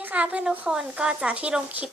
นี่ค่ะเพื่อนทุกคนก็จากที่ลงคลิป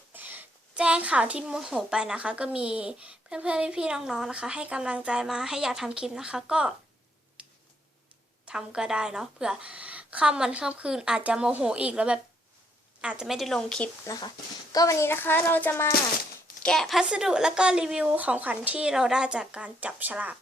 แจ้งข่าวที่โมโหไปนะคะ ก็มีเพื่อนๆพี่ๆน้องๆนะคะ ให้กำลังใจมาให้อยากทำคลิปนะคะก็ทำก็ได้เนาะเผื่อค่ำวันค่ำคืนอาจจะโมโหอีกแล้วแบบ อาจจะไม่ได้ลงคลิปนะคะ ก็วันนี้นะคะเราจะมาแกะพัสดุแล้วก็รีวิวของขวัญที่เราได้จากการจับฉลาก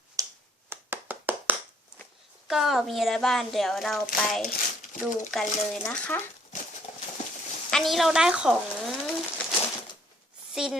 ก็มีอะไรบ้างเดี๋ยวเราไปดูกันเลยนะคะ อันนี้เราได้ของซิน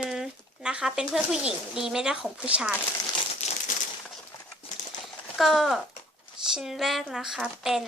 นะคะ เป็นเพื่อนผู้หญิงดีไม่ได้ของผู้ชาย ก็ชิ้นแรกนะคะเป็น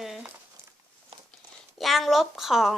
ยางลบของ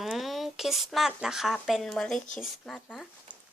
คริสต์มาสนะคะ เป็นเมอร์รี่คริสต์มาสนะ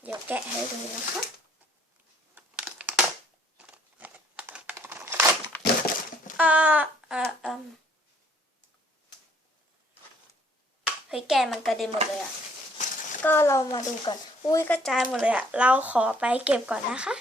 เดี๋ยวแกะให้ดูนะคะเออเออเอมเฮ้ยแกมันกระเด็นหมดเลยอะ ก็เรามาดูก่อน อุ้ยกระจายหมดเลยอะเราขอไปเก็บก่อนนะคะ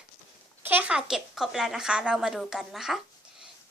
แค่ค่ะเก็บครบแล้วนะคะ เรามาดูกันนะคะ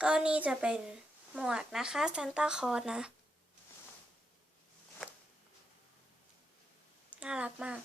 ก็นี่จะเป็นหมวกนะคะซันต้าคอร์นะ น่ารักมาก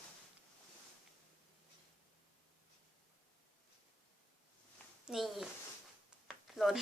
นี่ล่น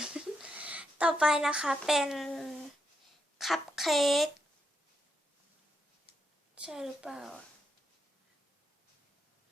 ต่อไปนะคะเป็นคัพเค้กใช่หรือเปล่าอะ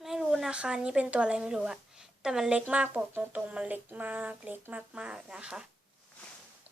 ไม่รู้นะคะนี่เป็นตัวอะไรไม่รู้อะแต่มันเล็กมากบอกตรงๆ มันเล็กมากเล็กมากๆนะคะ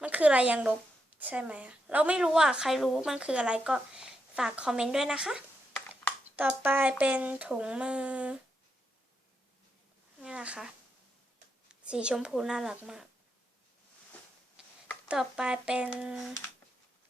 มันคืออะไรยังลบใช่ไหมเราไม่รู้อะใครรู้มันคืออะไรก็ฝากคอมเมนต์ด้วยนะคะ ต่อไปเป็นถุงมือนี่นะคะ สีชมพูน่ารักมาก ต่อไปเป็น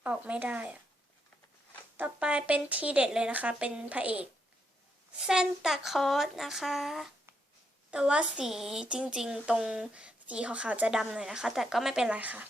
ออกไม่ได้อะต่อไปเป็นทีเด็ดเลยนะคะ เป็นพระเอก เซนตาคอสนะคะ แต่ว่าสีจริงๆ ตรงสีขาวๆจะดำหน่อยนะคะ แต่ก็ไม่เป็นไรค่ะ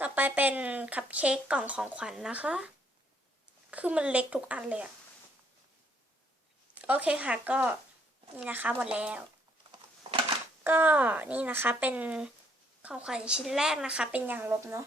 ต่อไปเป็นคัพเค้กกล่องของขวัญนนะคะ คือมันเล็กทุกอันเลยอะโอเคค่ะก็นี่นะคะหมดแล้ว ก็นี่นะคะเป็นของขวัญชิ้นแรกนะคะ เป็นอย่างลบเนาะ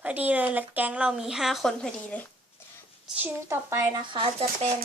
พอดีเลยและแก๊งเรามีห้าคนพอดีเลย ชิ้นต่อไปนะคะจะเป็น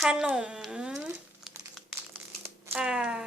ขนม อ่า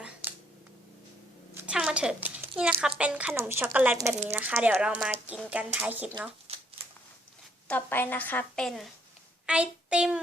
ช่างมาเถอะ นี่นะคะ เป็นขนมช็อกโกแลตแบบนี้นะคะ เดี๋ยวเรามากินกันท้ายคลิปเนาะ ต่อไปนะคะเป็นไอติม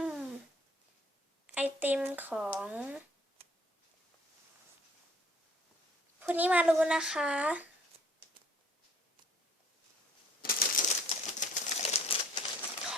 ไอติมของคุณนี่มารู้นะคะ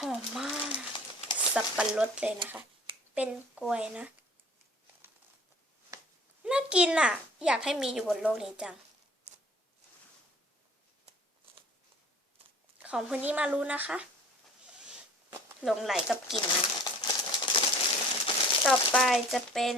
หอมมาก สับปะรดเลยนะคะ เป็นกล้วยนะ น่ากินอะ อยากให้มีอยู่บนโลกนี้จัง ของคุณนี่มารู้นะคะหลงไหลกับกลิ่นมันต่อไปจะเป็น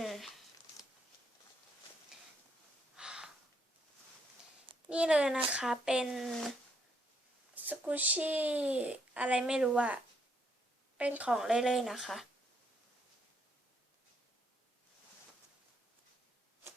นี่เลยนะคะเป็นสกูชี่อะไรไม่รู้อะ เป็นของเล่ยๆนะคะ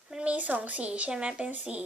มันมีสองสีใช่ไหมเป็นสี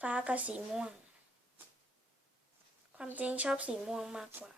ฟ้ากับสีม่วง ความจริงชอบสีม่วงมากกว่า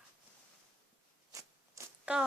ก็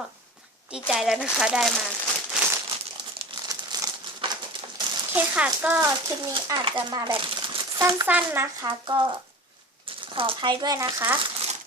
ดีใจแล้วนะคะได้มาโอเคค่ะก็คลิปนี้อาจจะมาแบบสั้นๆนะคะ ก็ขออภัยด้วยนะคะ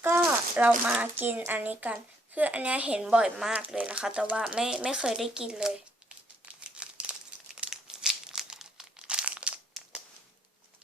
ก็เรามากินอันนี้กัน คืออันเนี้ยเห็นบ่อยมากเลยนะคะ แต่ว่าไม่ไม่เคยได้กินเลย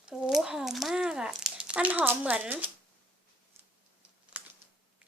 โอ้หอมมากอะ่ะ มันหอมเหมือน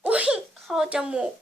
อุ้ยเข้าจมูก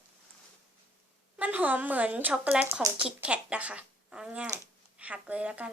มันหอมเหมือนช็อกโกแลตของคิดแคทนะคะเอาง่ายหักเลยแล้วกัน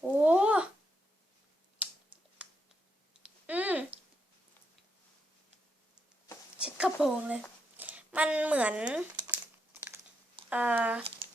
โอ้อืมชิดกระโปรงเลย มันเหมือนเอ่อ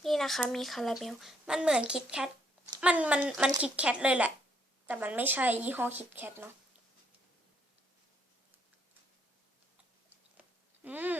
นี่นะคะมีคาราเมลมันเหมือนคิดแคทมันมันมันคิดแคทเลยแหละ แต่มันไม่ใช่ยี่ห้อคิดแคทเนาะอืม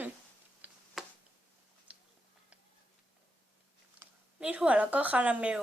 มีถั่วแล้วก็คาราเมล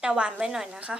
แต่หวานไปหน่อยนะคะ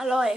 อร่อย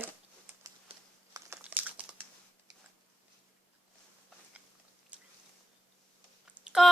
ก็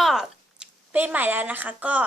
ปีใหม่แล้วนะคะ ก็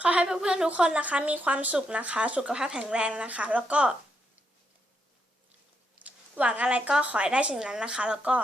ขอให้เพื่อนๆทุกคนนะคะ มีความสุขนะคะ สุขภาพแข็งแรงนะคะ แล้วก็ หวังอะไรก็ขอให้ได้สิ่งนั้นนะคะ แล้วก็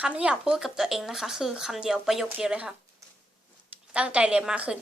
คำที่อยากพูดกับตัวเองนะคะ คือคำเดียวประโยคเดียวเลยค่ะ ตั้งใจเรียนมากขึ้น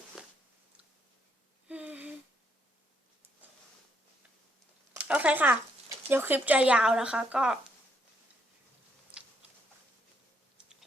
โอเคค่ะ เดี๋ยวคลิปจะยาวนะคะก็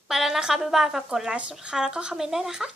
ไปแล้วนะคะ บ๊ายบายฝากกดไลค์ซับสไคร์แล้วก็คอมเมนต์ด้วยนะคะ